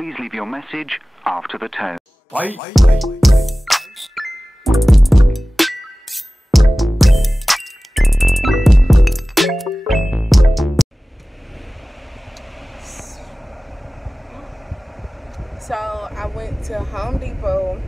Please leave your message after the tone. Bye. So I went to Home Depot.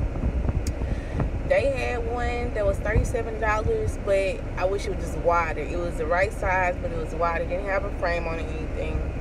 They had one that was $37, but I wish it was just wider. It was the right size, but it was wider. It didn't have a frame on it or anything.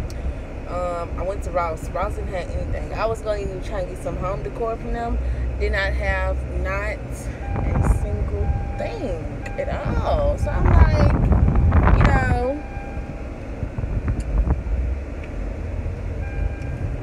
Um, I went to Ross. Ross didn't have anything. I was going to try and get some home decor from them. Did not have not a single thing at all. So I'm like, you know,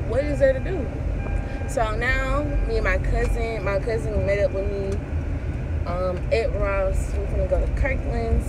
what is there to do? So now me and my cousin, my cousin met up with me um, at Ross. We're gonna go to Kirkland's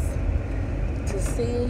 to see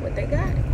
what they got.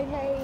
Say hey.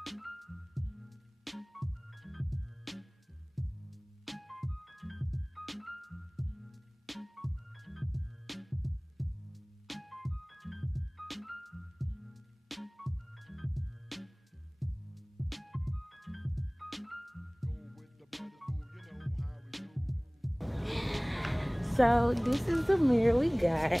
So this is the mirror we got.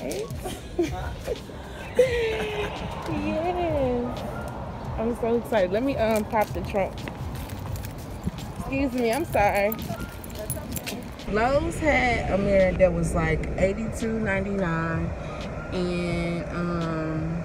Yes. I'm so excited. Let me um pop the trunk. Excuse me, I'm sorry. Lowe's had a mirror that was like $82.99 and um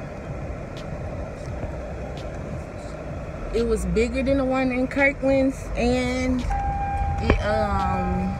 it was bigger than the one in Kirkland's and it um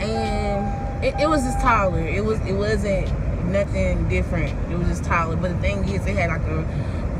and it, it was just taller. It was it wasn't nothing different. It was just taller. But the thing is, it had like a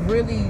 really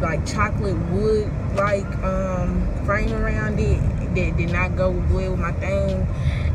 like chocolate wood like um frame around it that did not go well with my thing.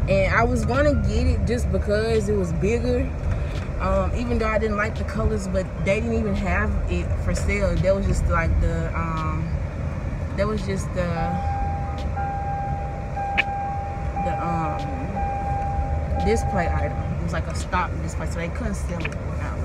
And I was gonna get it just because it was bigger. Um, even though I didn't like the colors, but they didn't even have it for sale. That was just like the um, that was just the um display item. It was like a stock display, so they couldn't sell it whatever.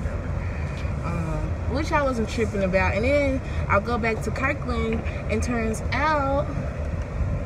Um, which I wasn't tripping about. And then I'll go back to Kirkland, and turns out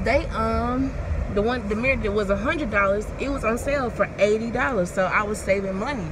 they um the one the mirror that was a hundred dollars, it was on sale for eighty dollars. So I was saving money.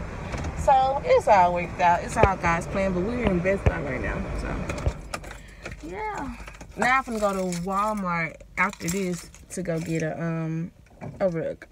So it's all worked out. It's all God's plan, but we're in Best Buy right now. So yeah. Now I'm gonna go to Walmart after this to go get a um a rug.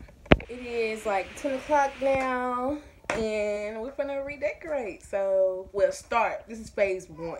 Is like 10 o'clock now, and we're gonna redecorate. So we'll start. This is phase one.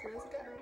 So let's go.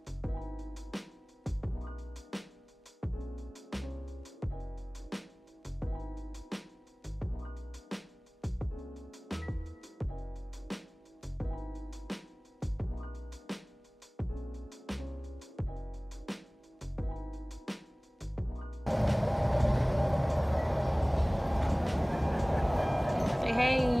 Hey.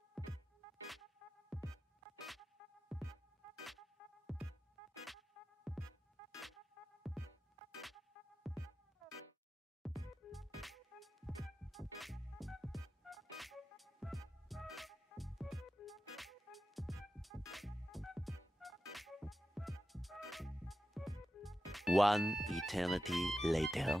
One eternity later.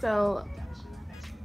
So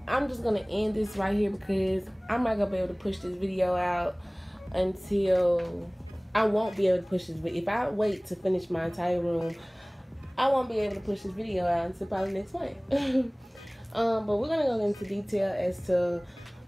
I'm just gonna end this right here because I'm not gonna be able to push this video out until I won't be able to push this video. If I wait to finish my entire room, I won't be able to push this video out until probably next month. um, but we're gonna go into detail as to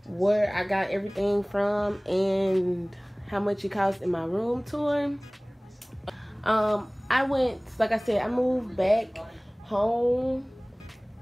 where I got everything from and how much it cost in my room tour. Um, I went, like I said, I moved back home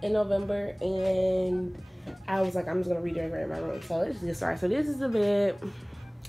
in November and I was like, I'm just gonna redecorate my room. So let's get started. So this is the bed.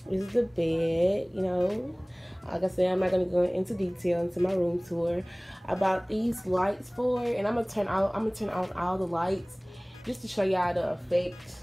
This is the bed, you know. Like I said, I'm not gonna go into detail into my room tour. about these lights for and I'm gonna turn out I'm gonna turn on all the lights just to show y'all the effect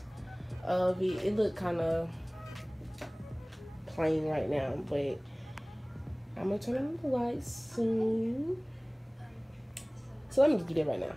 of it. It looked kinda plain right now, but I'm gonna turn on the lights soon. So let me do that right now.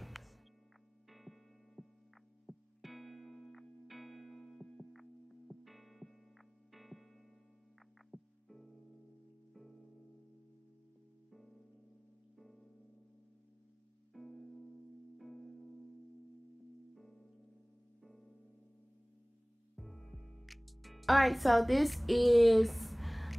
All right, so this is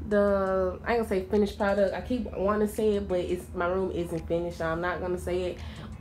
the I ain't gonna say finished product. I keep wanting to say it, but it's my room isn't finished. I'm not gonna say it.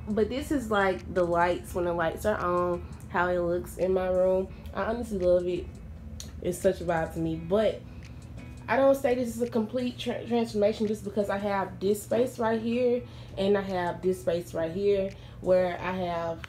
But this is like the lights when the lights are on, how it looks in my room. I honestly love it. It's such a vibe to me. But I don't say this is a complete tra transformation just because I have this space right here and I have this space right here where I have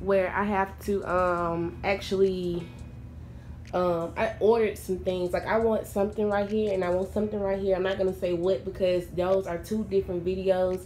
where I have to um actually um, I ordered some things. Like I want something right here and I want something right here. I'm not gonna say what because those are two different videos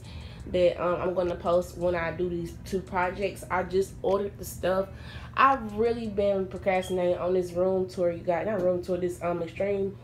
that um, I'm gonna post when I do these two projects. I just ordered the stuff. I've really been procrastinating on this room tour. You got not room tour. This um extreme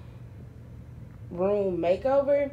room makeover.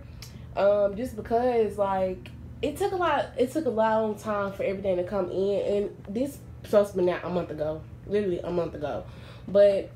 Um, just because like it took a lot. It took a long time for everything to come in, and this supposed to be out a month ago. Literally a month ago, but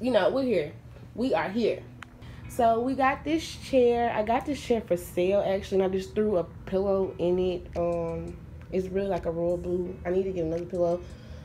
you know, we're here. We are here. So we got this chair. I got this chair for sale actually, and I just threw a pillow in it. Um, it's really like a royal blue. I need to get another pillow.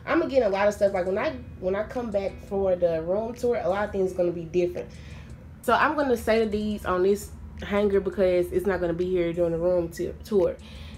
I'm gonna get a lot of stuff. Like when I when I come back for the room tour, a lot of things gonna be different. So I'm gonna say these on this hanger because it's not gonna be here during the room tour.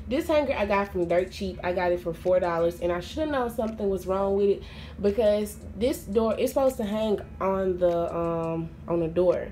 This hanger I got from Dirt Cheap. I got it for $4 and I should have known something was wrong with it because this door is supposed to hang on the um on the door.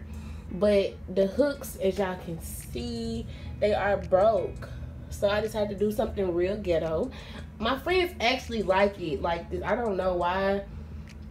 But the hooks, as y'all can see, they are broke. So I just had to do something real ghetto. My friends actually like it. Like I don't know why.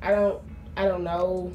I don't I don't know.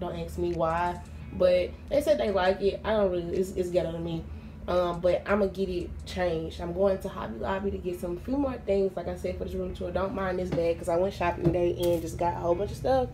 Don't ask me why. But they said they like it. I don't really it's, it's ghetto to me. Um, but I'm gonna get it changed. I'm going to Hobby Lobby to get some few more things, like I said, for this room tour. Don't mind this bag because I went shopping today and just got a whole bunch of stuff.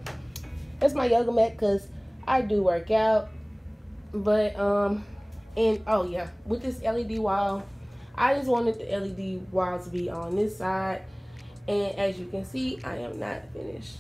That's my yoga mat because I do work out. But um, and oh yeah, with this LED wall, I just wanted the LED wall to be on this side. And as you can see, I am not finished.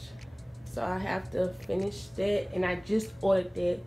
So I have to finish that. And I just ordered that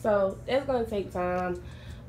So that's gonna take time.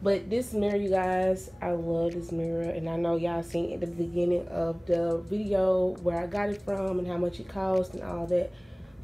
But this mirror, you guys, I love this mirror. And I know y'all seen at the beginning of the video where I got it from and how much it cost and all that.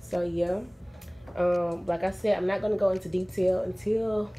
So yeah. Um, like I said, I'm not gonna go into detail until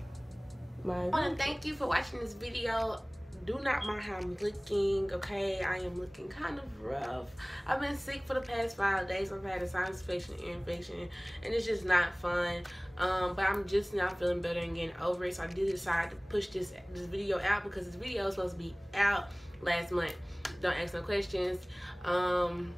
my I wanna thank you for watching this video do not mind how I'm looking, okay? I am looking kind of rough. I've been sick for the past five days. I've had a sinus infection, infection, and it's just not fun. Um, but I'm just now feeling better and getting over it. So I did decide to push this this video out because this video is supposed to be out last month. Don't ask no questions. Um,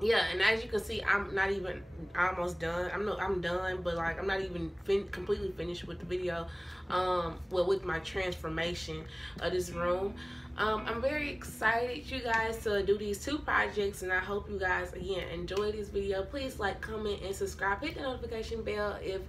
yeah and as you can see i'm not even almost done. I'm no i'm done but like i'm not even fin completely finished with the video um well with my transformation of this room. Um i'm very excited you guys to do these two projects and i hope you guys again enjoy this video. Please like comment and subscribe. Hit the notification bell if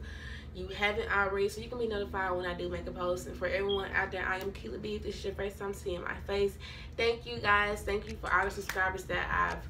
you haven't already so you can be notified when I do make a post. And for everyone out there I am Shkela B. This is your first time seeing my face. Thank you guys. Thank you for all the subscribers that I've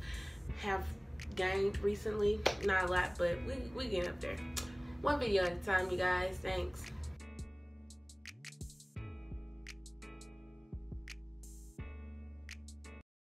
have gained recently. Not a lot, but we, we getting up there. One video at a time, you guys. Thanks.